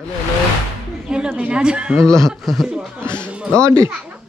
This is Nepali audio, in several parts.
ल ल। आन्टी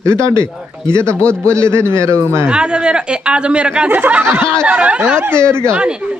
रिता आन्टी हिजो त बहुत बोल्ने थियो नि मेरो उमा। आज मेरो ए आज मेरो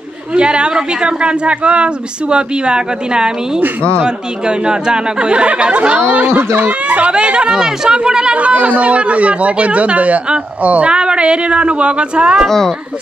के अरे हाम्रो विक्रम कान्छाको शुभ विवाहको दिन हामी जन्ती गइन जान गइरहेका छौँ। सबैजनालाई सम्पूर्णलाई। जहाँबाट हेरिरहनु भएको छ।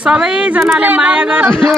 सबैजनाले माया गर्नु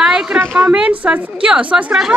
लाइक र कमेन्ट के हो सब्सक्राइब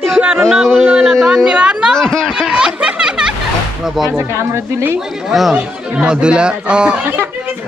त्यो गर्नु नभुल्नु होला धन्यवाद न। ल बाबा हाम्रो दुलै। अँ, म दुला। अँ,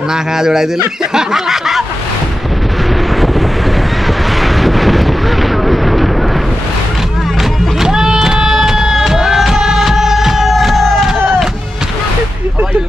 नाखा जोडाइदिनु।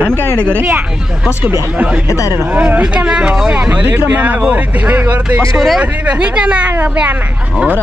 हामी कहाँ हिँडेको रे? कसको बिहा? यता हेरेर। विक्रम मामाको कसको रे? हो र।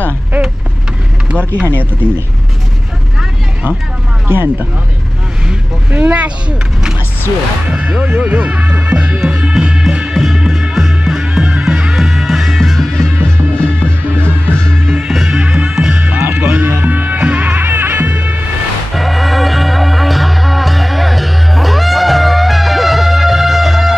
गर के खाने हो त तिमीले? के खाने त? मासु। यो यो यो।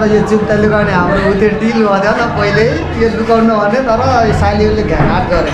तर यो चुक्ता लुकाउने हाम्रो उ त्यो डिल भयो त पहिल्यै त्यो लुकाउनु भने तर सालीहरूले घाट गरे।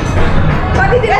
कति दिन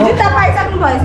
जुत्ता पाइसक्नु भएछ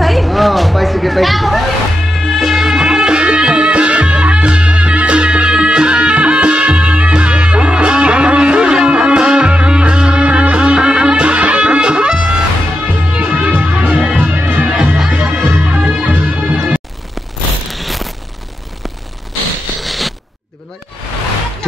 पाइसक्यो पाइसक्यो।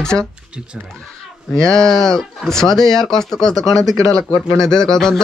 ठिक छ ठिक छ यहाँ सधैँ यार कस्तो कस्तो कणाति केटालाई कोट बनाइदिएर कता अन्त?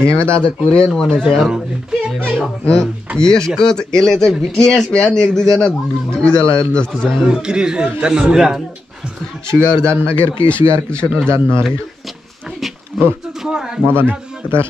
हेमे त आज कोरियन बनाएछ यार। यसको यसले चाहिँ बिटिएस बिहान एक दुईजना उजाला जस्तो छ। सुगाहरू जान्न के अरे के सुगार कृष्णहरू जान्नु अरे। हो मदन यता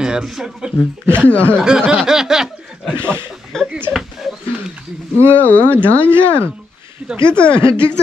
हेर। ओ हो, झन्झर के छ ठिक छ।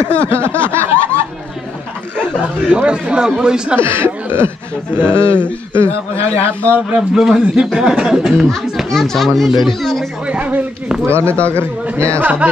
सामान गर्ने त अगाडि यहाँ सबै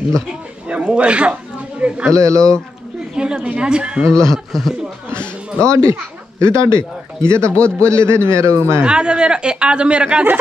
ल। Hello hello. ल। ल आन्टी। रिता आन्टी। हिजो त बहुत बोल्ने थियो नि मेरो उमा। आज मेरो ए आज मेरो कान्छा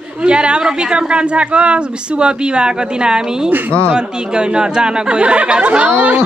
ए तेरिका अनि के अरे हाम्रो विक्रम कान्छाको शुभ विवाहको दिन हामी जन्ती गइन जान गइरहेका छौँ।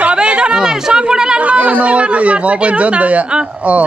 सबैजनालाई सम्पूर्णलाई।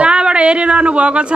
जहाँबाट हेरिरहनु भएको छ।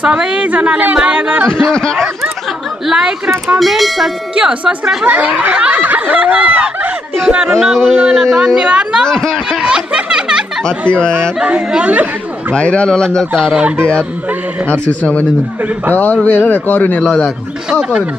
सबैजनाले माया गर्नु लाइक र कमेन्ट के हो सब्सक्राइब? त्यो गर्नु नभुल्नु होला धन्यवाद न। कति भयो यार भाइरल होला नि जस्तो तार आन्टी यार अरू सुस्मा पनि। अरू हेर न करुने लजाएको अ करुने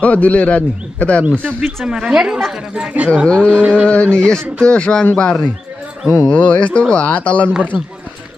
ओ दुले रानी यता हेर्नुहोस् ओहो नि यस्तो स्वाङ पार्ने हो यस्तो पो हात हल्लाउनु पर्छ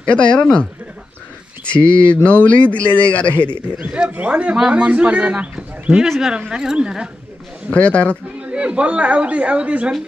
यता हेर न छि नौली दिले चाहिँ गरेर फेरि खै यता हेर त बल्ल आउँदै आउँदै छन्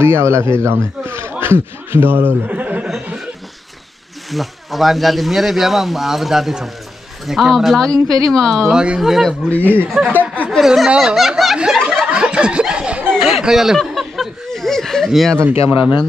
रिया होला फेरि रमे। डर होला। ल अब हामी जाँदै मेरै बिहामा अब जाँदैछौँ। ब्लगिङ फेरि म ब्लगिङ फेरि बुढी त्यस्तै हुन्न हो खै हाल्यो यहाँ छन् क्यामराम्यान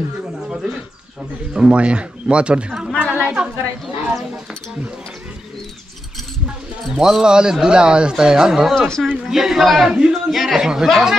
म यहाँ म छोडिदिएँ बल्ल अलि दुला जस्तो हो नि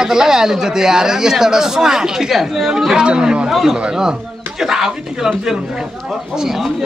त लगाइहालिन्छ त्यो आएर यस्तो एउटा।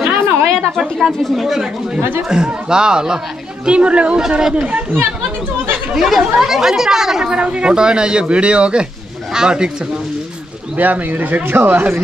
आउन हो यतापट्टि कान्छो छिनेको हजुर। ल ल। तिमीहरूले ऊ फोटो होइन यो भिडियो हो के? ल ठिक छ। बिहामा हिँडिसक्यो अब हामी।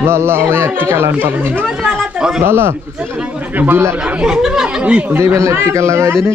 ल ल अब यहाँ टिका लाउनु पर्ने ल ल दुला टिका लगाइदिने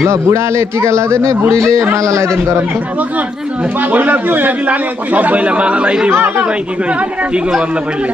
ल बुढाले टिका लगाइदिने बुढीले माला लगाइदिने गरौँ त सबैलाई माला लगाइदियो भने कहीँ कि कहीँ टिको भन्दा पहिले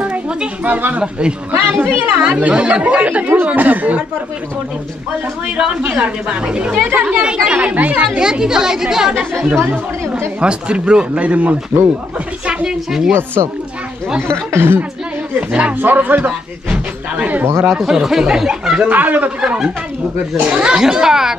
हस्ति ब्रो लगाइदिउँ मलाई हो भर्खर आएको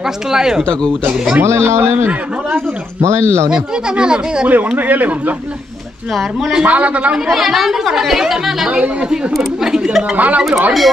कस्तो लाग्यो मलाई नि लाउने नि मलाई नि लाउने। उसले हुन्न यसले हुन्छ माला त लाउनु पर्छ। माला उयो हरियोवाला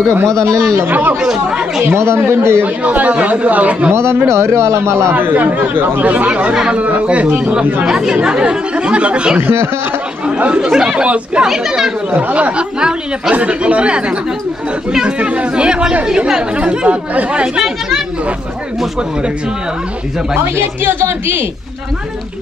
ओके मदनले ला- मदन पनि दियो मदन पनि हरियोवाला माला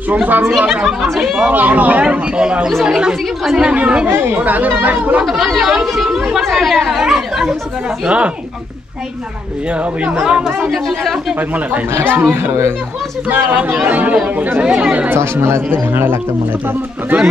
संसार यहाँ अब घाँडा लाग्छ मलाई त।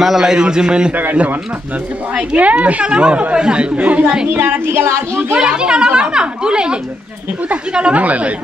माला लगाइदिन्छु मैले।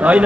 होइन।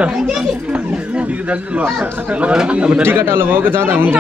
अब टिका टालो भएको जाँदा हुन्छ।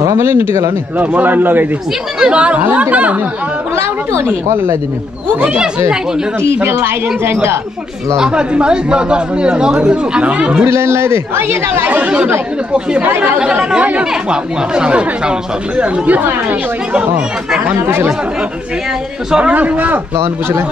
रमाइलो नि टिका लाउने ल मलाई पनि लगाइदिए हालैमा टिका लाउने कसले लगाइदिने ल बुढीलाई नि लगाइदे अँ अनकुसेलाई ल अनकुसेलाई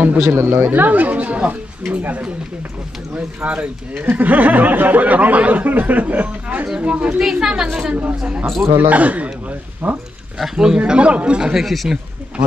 अनकुसेलाई लगाइदिनु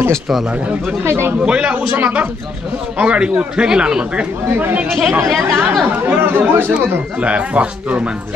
यस्तो होला पहिला उसँग त अगाडि ऊ ठेकी लानुपर्छ क्या कस्तो मान्छे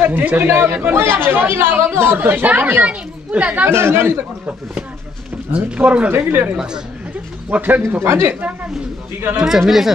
मिलेछ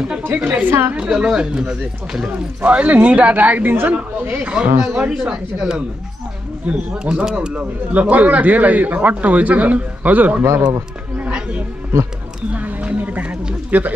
अहिले निरा राखिदिन्छन् ल धेरै अट्ट भइछ कि हजुर। भयो भयो भयो ल। यता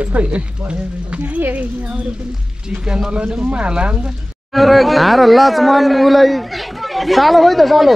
लक्ष्मण उसलाई सालो खोइ त सालो।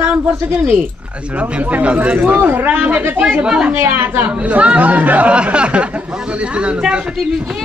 लाउनु पर्छ कि नि रामे त त्यसो पुग्ने आज साइड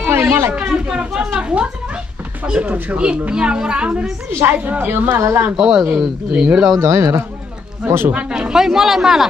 त्यो माला लाउनु अब हिँड्दा हुन्छ होइन र कसो मलाई माला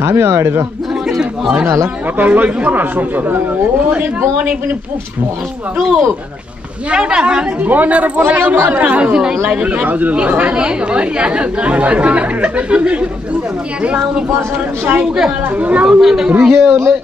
हामी अगाडि र होइन होला कता लैजाउँ न संसार ओले बने पनि पुग्छ कस्तो लाउनु पर्छ र नि साइडको माला रिखे उसले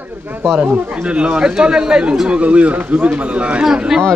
परेन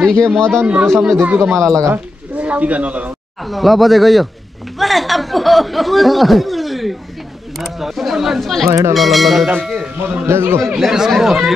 रिखे मदन रेशमले धुपीको माला लगा ल बजे गयो हिँड ल ल ल let's go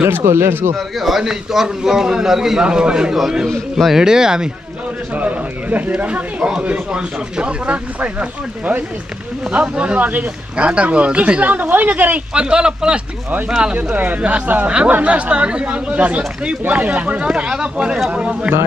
let's go let's go ल हिँड्यो है हामी।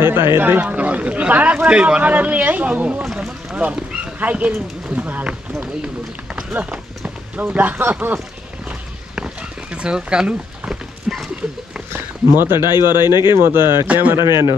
यता हेर्दै। नगरेर है खाइकेरी ल लौ दा म त ड्राइभर होइन कि म त क्यामेराम्यान हो।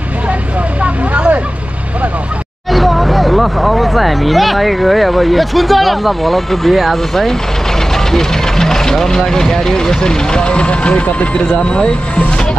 ल अब चाहिँ हामी हिँड्नु लागेको है अब यो रम्जा भलको बिहे आज चाहिँ। रम्जाको गाडी यसरी कोही कतैतिर जानु है?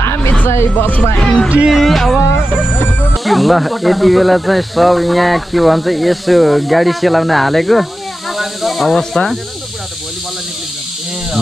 हामी चाहिँ बसमा अब। ल यति बेला चाहिँ सब यहाँ के भन्छ यसो गाडी सेलाउन हालेको अवस्था।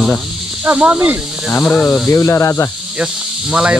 ल। हाम्रो बेहुला राजा। यस मलाई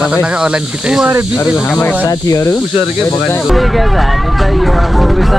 हाम्रो साथीहरू।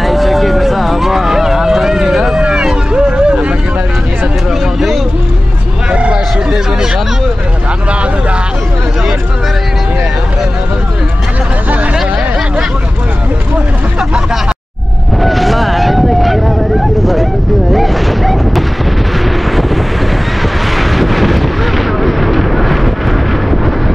आइसकेको छ। अब हाम्रो केटाहरू सुत्दै पनि छन्।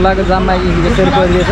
भुटकोलाको जाममा यसरी परिएछ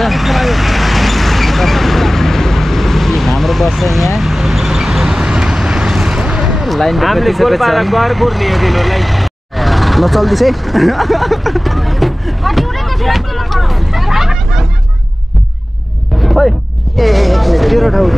हाम्रो बस चाहिँ यहाँ। लाइन हामीले गोलपारा गरपुर लियो तिनीहरूलाई ल चल्दैछ है। ए ठाउँ।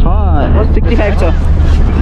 छ सिक्सटी फाइभ छ।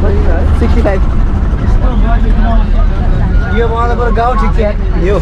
Sixty five. यो मलाई गाउँ ठिक छ। यो।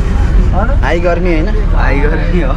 हाई गर्मी होइन। हाई गर्ने हो।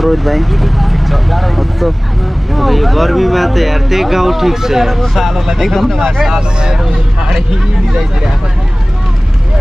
रोहित भाइ। कस्तो गर्मीमा त यार त्यही गाउँ ठिक छ। एकदम।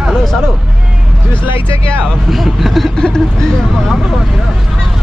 हेलो सालो। उसलाई चाहिँ क्या हो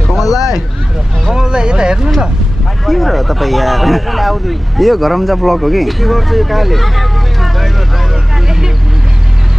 कमललाई कमललाई यता हेर्नु न के हो तपाईँ यहाँ यो घरम्जा ब्लक हो कि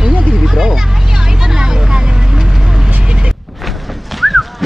यहाँदेखि भित्र हो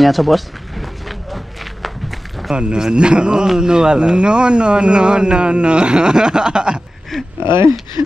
यहाँ छ बस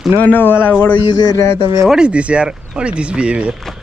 नो नो वाला वाट यु चाहिँ तपाईँ वाट इज दिस यार वाट दिस बिहेभियर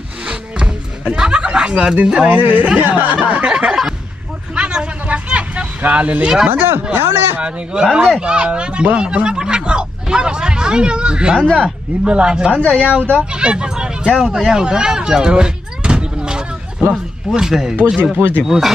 गरिदिन्छ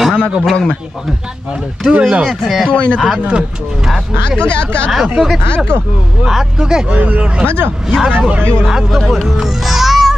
मामाको ब्लगमा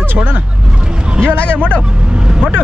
छोड न। यो लाग्यो मोटो मोटो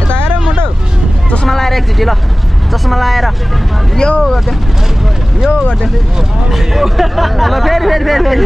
यता आएर मोटो चस्मा लगाएर एकचोटि ल चस्मा लाएर यो गरिदिउँ यो गरिदिउँ ल फेरि फेरि फेरि फेरि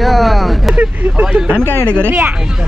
यो हामी कहाँ हिँडेको अरे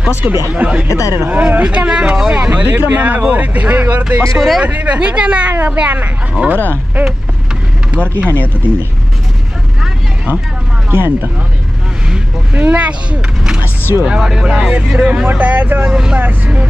कसको बिहा यता हेरेर विक्रम मामाको कसको रे हो र गर के खाने हो त तिमीले हँ? के खाने त मासु मासु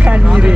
खाने रे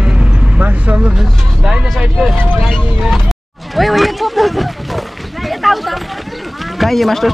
कहाँ यो मास्टर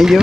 आइयो।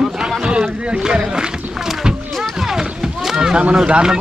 सामानहरू झार्नु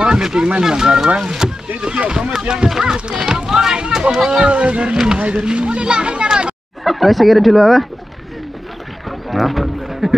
पऱ्यो ठुलो बाबा।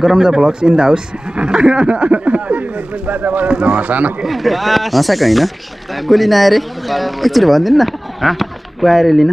गरम the vlogs in the house. हँसाएको होइन। को लिन आएर एकचोटि भनिदिनु न। को आएर लिन।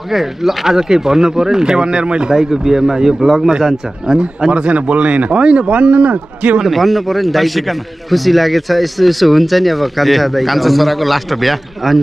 ल आज केही भन्नु पर्यो नि के भन्ने मैले? दाईको बिहेमा यो भ्लगमा जान्छ। अनि? पर छैन बोल्ने होइन। होइन भन्नु न। के भन्ने? भन्नु पर्यो नि न। खुसी लागेछ यसो यसो हुन्छ नि अब कान्छा दाई कान्छा छोराको लास्ट बिहा। अनि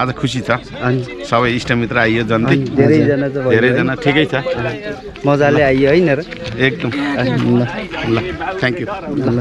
आज खुसी छ। अनि सबै इष्टमित्र आइयो जन्ती। धेरैजना धेरैजना ठिकै छ। मजाले आइयो होइन र। एकदम। ल थ्याङ्क यू ल।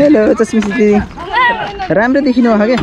हेलो चस्मिसी दिदी राम्रो देखिनु भयो क्या?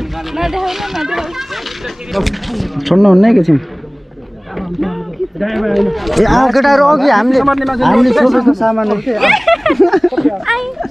छोड्नुहुन्न है एकछिन ए आ केटाहरू अघि हामीले हामीले छोडेको सामानहरू चाहिँ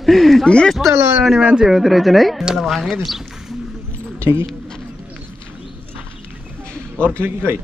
यस्तो लगाउने मान्छे हुँदो रहेछन् है ठिकै। खै?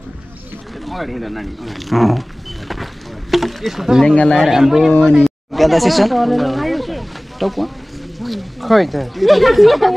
लेङ्गा लाएर आम्बो नि गदा सेसन टाउको यसरी लगा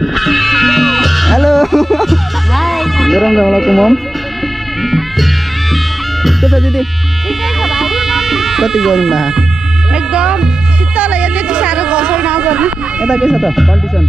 हेलो गरम झगडाको मम के छ दिदी कति गरौँ भा एकदम शीतल यो त्यति साह्रो घसै नगर्नु यता के छ त कन्डिसन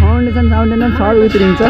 फाउन्डेसन साउन्डेसन सब उत्रिन्छ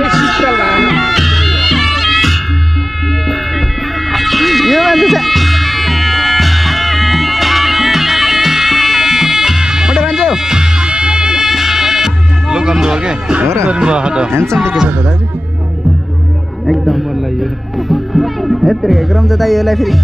यो मान्छे ह्यान्डसम दाजु एकदम यत्रो गरम त दाइ यसलाई फेरि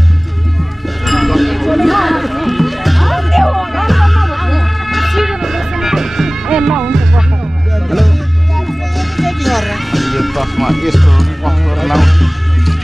यो चस्मा यस्तो कस्तो लाउँछ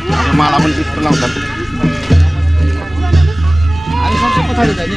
यो माला पनि यस्तो लाउँछ हामी सबै पछाडि छ नि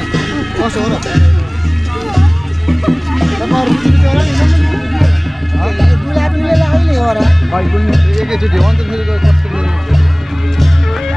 कसो हो र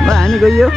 ल हामी गइयो।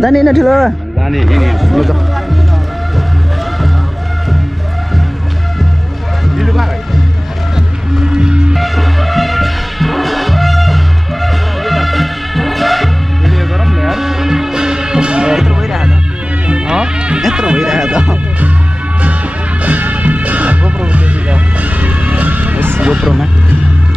जाने होइन ठुलो। त यत्रो भइरहेको त यस गोप्रोमा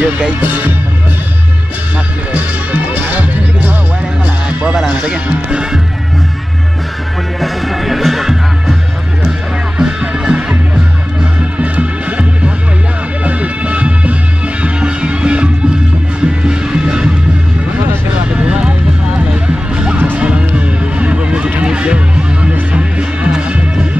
यो गाई वाइड एङ्गल बगा लान्छ क्या जताबाट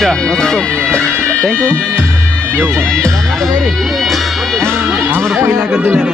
ठिक छ थ्याङ्क यू हाम्रो पहिलाको दुलहा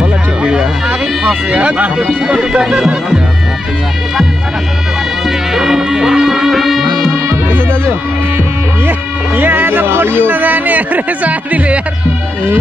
होला ठिक भिडियो दाजु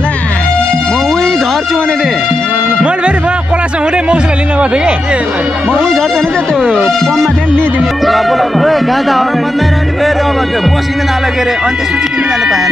ना म उहीँ झर्छु भने थिएँ। मैले फेरि कोलासँग हुँदै मौसलाई लिन गएको थिएँ कि? म उहीँ झर्छु भने चाहिँ त्यो पम्पमा थिएँ नि तिमी बसिन नाला के अरे अनि त्यसपछि किन जानु पाएँ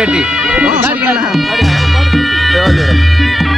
बेटी। सकिन ला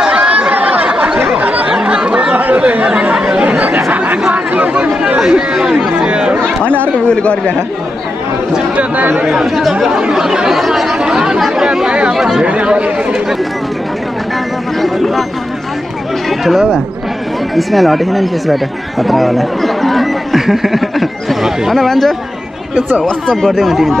छ वाट्सएप गरिदिउँ तिमी त।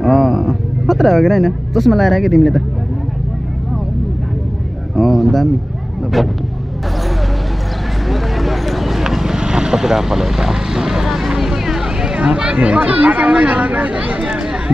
अँ खतरा हो कि होइन? चस्मा लगाएर आएको तिमीले त? अँ दामी।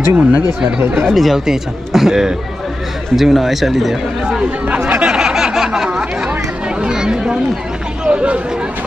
जुम हुन्न कि यसबाट फेरि अलि झ्याउ त्यही छ। ए। जुम नभएछ अलि झ्याउ।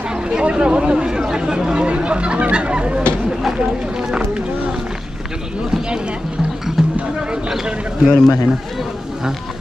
गर्मीमा छैन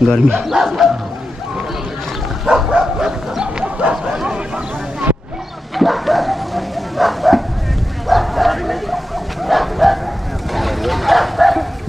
गर्मी।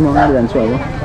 म जान्छु अब।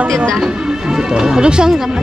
ऊ त त्यता त्यता हो रुखसँग जाऊँ न।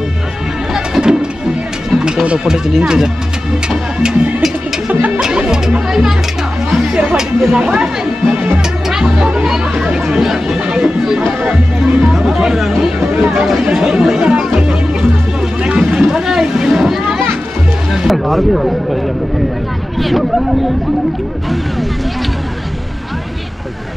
म त एउटा फोटो चाहिँ लिन्छु जा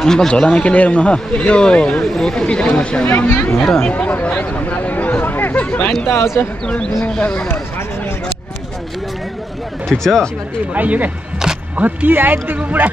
अङ्कल झोलामा के लिएर आउनु हो? हो र। पानी त आउँछ। ठिक छ? कति आइदिएको बुढा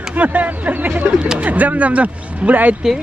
जाम जाम जाम। बुढा आइदिए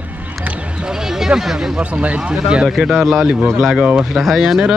ल केटाहरूलाई अलिक भोक लागेको अवस्था यहाँनिर?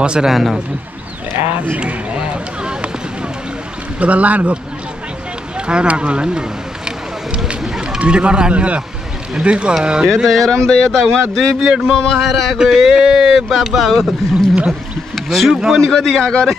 बसेर आएन लानु भयो खाएर आएको होला नि भिडियो गरेर हान्ने होला दुईको यता हेरौँ त यता उहाँ दुई प्लेट मोमो खाएर आएको। ए बाबा हो। सुप पनि कति खाएको अरे?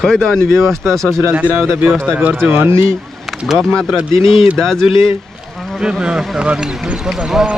खै त अनि व्यवस्था ससुरालतिर आउँदा व्यवस्था गर्छु भन्ने। गफ मात्र दिने दाजुले।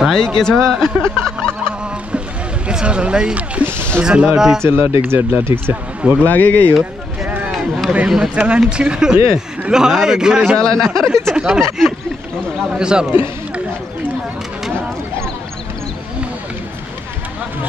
भाइ के छ? ल ठिक छ ल ठिक छ ल ठिक छ। भोक लागेकै हो ए नारे गोरेसाला नारे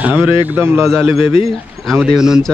हाम्रो एकदम लजालु बेबी आउँदै हुनुहुन्छ।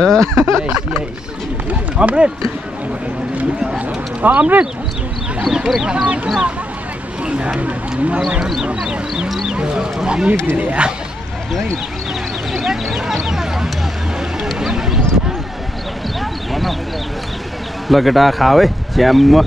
ल केटा खाऊ है च्याम्म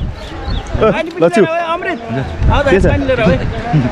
के छ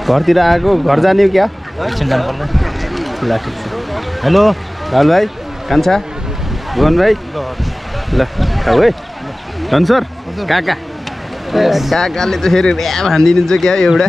घरतिर आएको घर जाने हो क्या ल ठिक छ हेलो राहुल भाइ कान्छा भुवन भाइ ल खाऊ है धन सर काका काकाले त फेरि ऱ्याब हानिदिनुहुन्छ क्या एउटा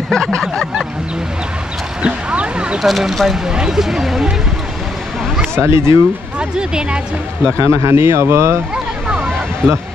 देनाजु ल खाना खाने अब ल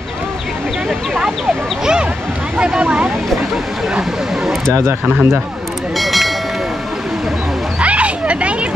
जा जा खाना खान्छ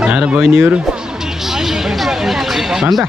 आएर बहिनीहरू। भन् त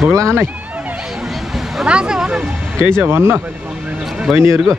भोग्ला खानै केही छ भन्न? बहिनीहरूको।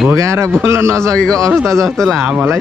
भोगाएर बोल्न नसकेको अवस्था जस्तो लाग्यो मलाई।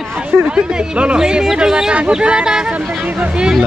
ल।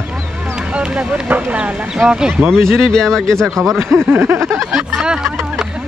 मम्मी श्री बिहामा के छ खबर?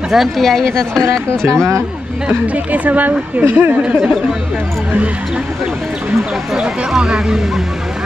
जन्ती आइए त छोराको ठिकै छ बाबु के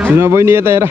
सुषमा बहिनी यता हेर।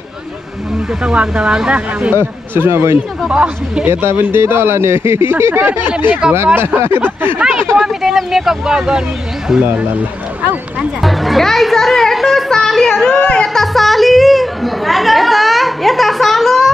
सुषमा बहिनी। यता पनि त्यही त होला नि। ल ल ल। यता साली। यता सालो।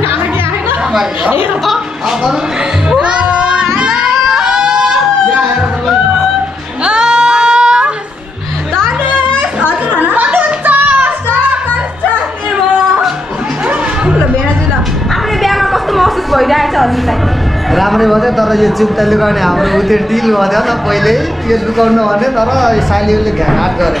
राम्रै भयो तर यो चुप्ता लुकाउने हाम्रो उते डिल भयो त पहिल्यै यो लुकाउनु भने तर सालीहरूले घाट गरे।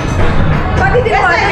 कति दिन भयो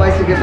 पाइसक्यो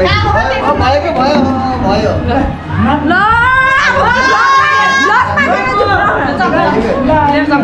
भयो कि भयो अँ, भयो। ल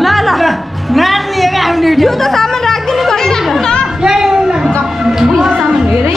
ल ल यो त सामान राखिदिनु पर्ने सामान हेरै।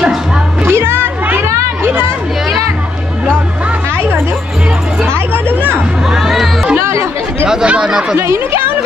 किरण गरिदेऊ न ल ल हिँड्नु कि आउनु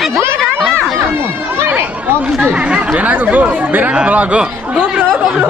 बेला नाच्दैन के नाच्नु कि लास्ट टाइम अरे भोलि जान्न बेनाको गो बेनाको भ्लग हो गोब्रो गोब्रो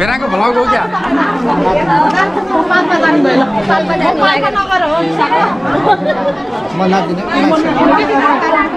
बेनाको भ्लग हो क्या म नाच्दिनँ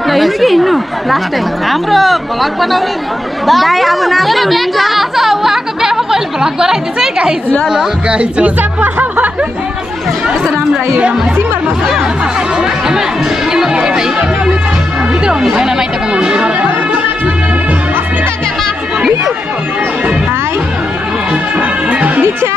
ल हिँड्नु कि हिँड्नु लास्ट टाइम हाम्रो भ्लग बनाउने दाइ अब नाच्नु हुनुहुन्छ उहाँको बिहामा मैले भ्लग गराइदिन्छु है गाइस ल ल गाई छ हिसाब बराबर यस्तो राम्रो आयो राम्रो सिम्बल बस्छ भित्र हुनु भएन हाई दीक्षा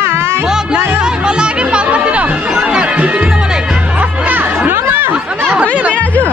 मेराजु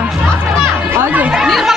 हजुर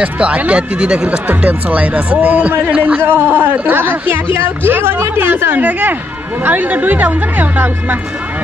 यस्तो हात्ती हात्ती दिँदाखेरि कस्तो टेन्सन लागिरहेछ ओ त्यही मैले टेन्सन त्यहाँ थियो अब के गर्ने टेन्सन? अहिले त दुईटा हुन्छ नि एउटा उसमा।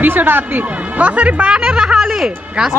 बिसवटा हात्ती। कसरी बाँधेर राखाले? घाँस। छ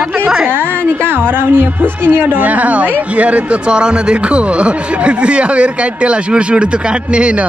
नि कहाँ हराउने हो फुस्किने हो डर यहाँ है के अरे त्यो चराउन दिएको? यहाँ फेरि काटेला सुड सुड त्यो काट्ने होइन।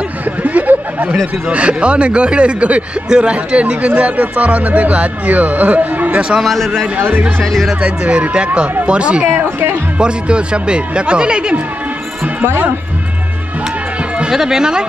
अँ नि गैडा त्यो राष्ट्रिय निकुञ्ज त्यो चराउन दिएको हात्ती हो। त्यो सम्हालेर राख्ने अबदेखि साइली गरेर चाहिन्छ फेरि ट्याक्क। पर्सि। Okay okay. पर्सि त्यो सबै ट्याक्क। भयो। यता भेनालाई?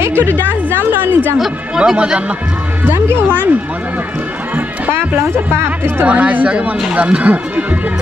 एकचोटि डान्स जाम र अनि जाम। जाम। के वान? पाप लाउँछ पाप। त्यस्तो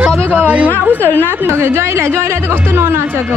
सबैको अगाडि उहाँ उसहरू नाच्नु जयलाई जयलाई त कस्तो ननाचेको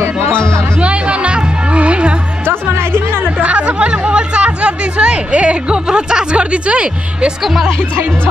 ज्वाइँमा नाच। चस्मा लगाइदिनु न ल आज। मैले मोबाइल चार्ज गरिदिन्छु है। ए गोप्रो चार्ज गरिदिन्छु है। यसको मलाई चाहिन्छ।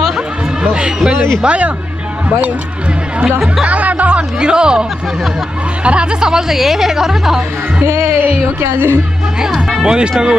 भयो। भयो। ल। राजा सबल चाहिँ हे हे गर न। ए ओके हजुर। बलिष्ठको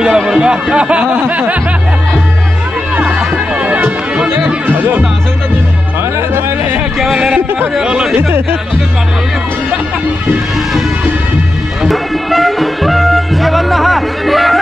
भन्न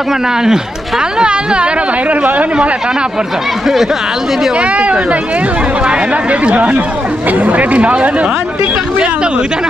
टिकटकमा नहाल्नु हाल्नु हाल्नु तर भाइरल भयो भने मलाई तनाव पर्छ। होइन त्यति त्यति नगर्नु हुँदैन।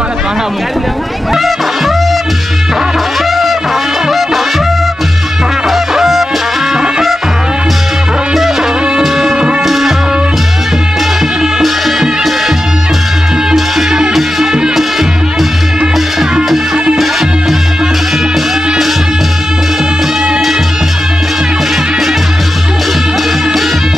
मलाई तनाव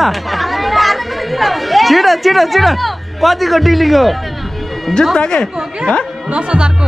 न। छिटो छिटो छिटो कतिको डिलिङ हो? जुत्ता के? हँ? दस हजारको।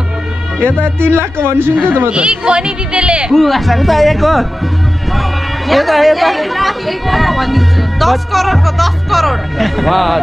यता तिन लाखको भन्छु नि त म त। उता एक हो। यता यता दस करोडको दस करोड। वाह,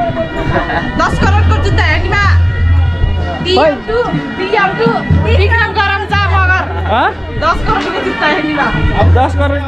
दस करोडको जुत्ता हेर्नेमा?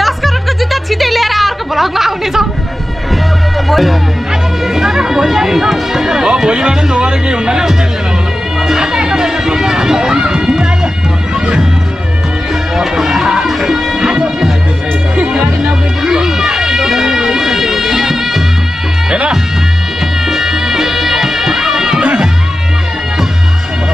दस करोडको जुत्ता छिटै लिएर अर्को भ्लगमा आउनेछौँ भोलिबाट नि नगरे केही हुँदैन होइन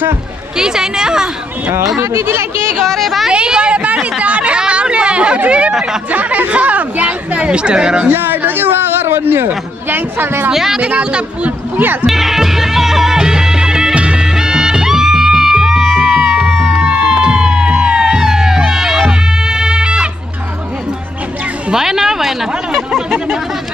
छ केही छैन। दिदीलाई के गरे यहाँ आइट कि उहाँ गर भन्ने हो। यहाँदेखि उता पु- पुगिहाल्छ। भएन भएन।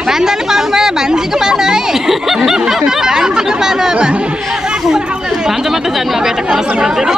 भान्जाले पाउनु भयो भान्जीको पालो है। भान्जीको पालो भान्जा मात्रै जानु अब यता खरसाङ भान्जीको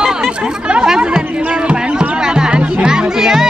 पालो भान्जी भान्जी है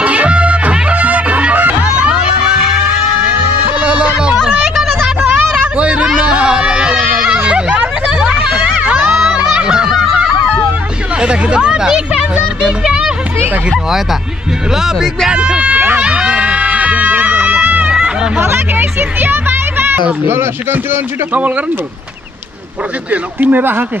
तिमीले राख के?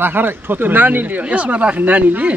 राख र नानीले यसमा राख नानीले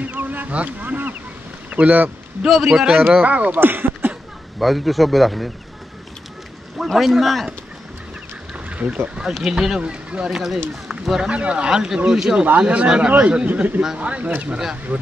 पहिला डोब्री कोट्याएर भाजी त्यो सबै राख्ने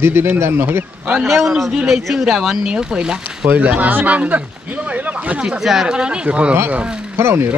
दिदीले नि जान्नु कि ल्याउनु जुले चिउरा भन्ने हो पहिला पहिला खराउने र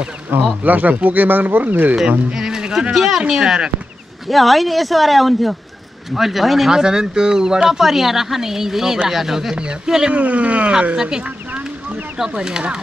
लास्टमा पोके माग्नु पर्यो नि फेरि हो ए होइन यसो गरे हुन्थ्यो होइन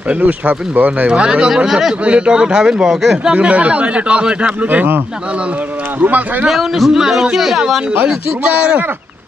होइन उस थाहा पनि भयो नाइ उसले टाउको थाहा पनि भयो के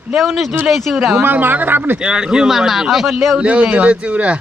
ल्याउनुहोस् डुले चिउरा। अब ल्याउ डुले। चिउरा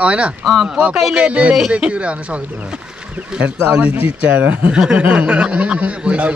होइन अँ, पोकैले डुले चिउरा हुन सक्दैन अलि चिच्चाएर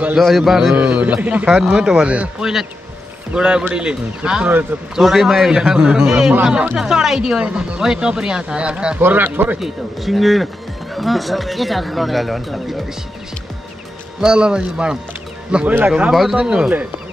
ल यो बाँड्दै खानु तपाईँले बुढाबुढीले। चढाइदियो यता। ल ल ल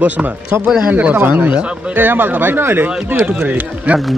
बसमा सबैले खानुपर्छ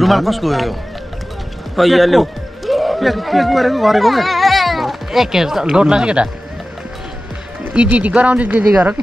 रुमाल कसको कैयाल्यो गरेको एक लोड लाग्छ केटा इटी गराउँदै त्यति गर कि